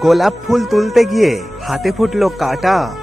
গোলাপ ফুল তুলতে গিয়ে হাতে ফুটলো কাটা।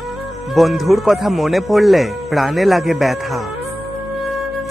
বন্ধুর কথা মনে পড়লে প্রাণে লাগে ব্যথা।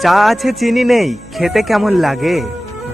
চা আছে, চিনি নেই, খেতে কেমন লাগে?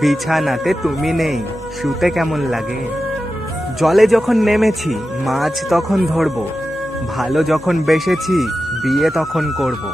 বিছানাতে তুমি নেই, শুতে কেমন লাগে? জলে যখন নেমেছি, মাছ তখন ধরবো। ভালো যখন বেসেছি, বিয়ে তখন করব।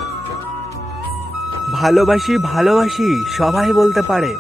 ভালোবাসি ভালোবাসি, সবাই বলতে পারে।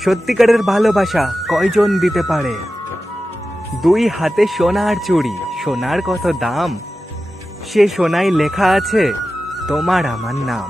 সত্যিকারের ভালোবাসা কয়জন দিতে পারে? দুই হাতে সোনার চুড়ি। সোনার কত দাম? সে সোনায় লেখা আছে, তোমার আমার নাম।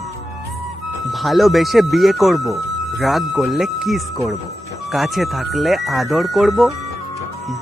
ভালোবেসে বিয়ে করব, রাগ করলে কিস করব, কাছে থাকলে আদর করব,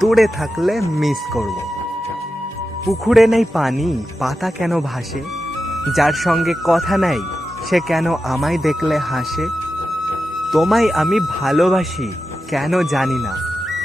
দূরে থাকলে মিস করব। পুকুরে নেই পানি, পাতা কেন ভাসে? যার সঙ্গে কথা নাই, সে কেন আমায় দেখলে হাসে? তোমায় আমি ভালোবাসি, কেন জানি না।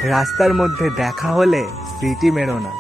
রাস্তার মধ্যে দেখা হলে স্মৃতি মেরো না।